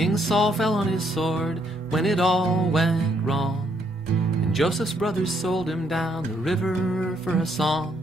King Saul fell on his sword when it all went wrong. And Joseph's brothers sold him down the river for a song.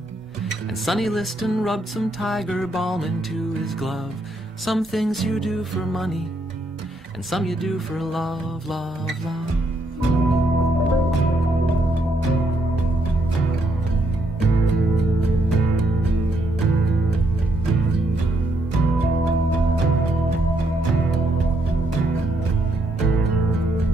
And Sonny Liston rubbed some tiger balm into his glove. Some things you do for money, and some you do for love, love, love.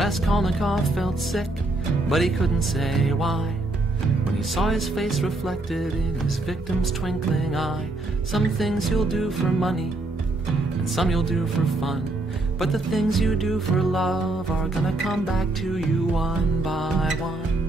Raskolnikov felt sick, but he couldn't say why. When he saw his face reflected in his victim's twinkling eye, some things you'll do for money, and some you'll do for fun. But the things you do for love are gonna come back to you one by one.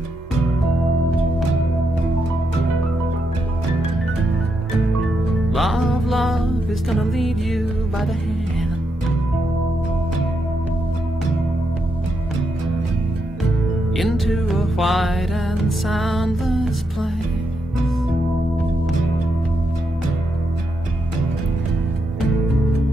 Love, love is gonna lead you by the hand. Into a white and soundless place.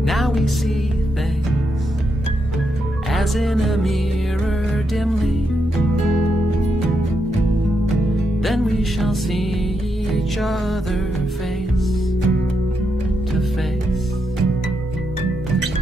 Now we see things as in a mirror dimly. Then we shall see each other face to face.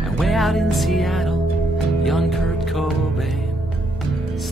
And way out in Seattle,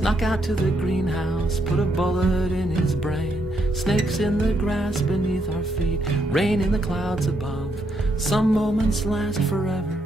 snuck out to the greenhouse, put a bullet in his brain. Snakes in the grass beneath our feet, rain in the clouds above. Some moments last forever,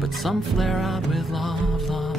but some flare out with love, love.